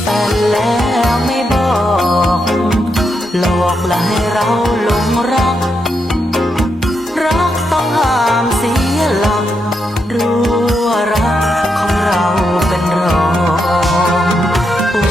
แฟนแล้วไม่บอก หลอกและให้เราหลงรัก รักต้องห้ามเสียหลักรู้ว่ารักของเราเป็นรองโอ้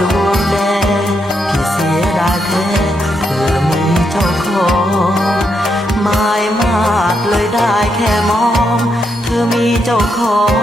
ดวงแดงพี่เสียดายแท้เธอมีเจ้าของหมายมาดเลยได้แค่มอง เธอมีเจ้าของ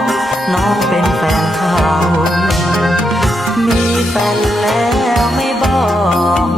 น้องเป็นแฟนเขา ฟนแล้วไม่บอก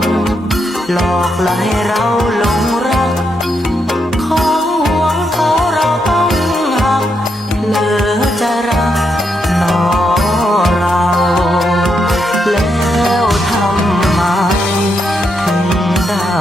หลอกไหลเราหลงรัก ของห่วงเขาเราต้องหักเหลือจะรักหนอเรา แล้วทำไมถึงได้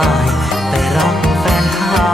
ไปรักแฟนเขา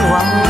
ป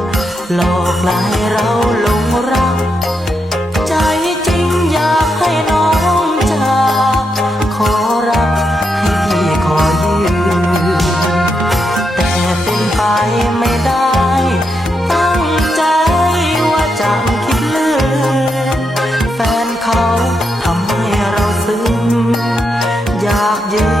yeah. you.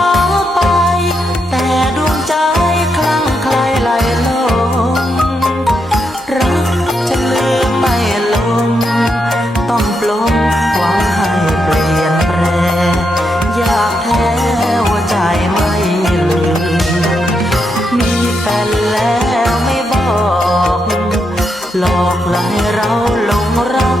หลอกหลายเราหลงรัก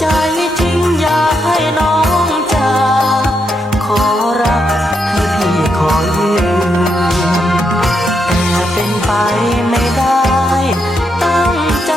ใจทิ้งอยากให้น้องจาขอรักให้พี่คอยยืมแต่เป็นไปไม่ได้ ตั้งใจ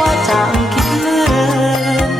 ว่าจังคิดลืม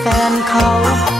แฟนเขา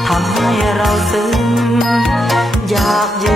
ทำให้เราซึ้งอยากยื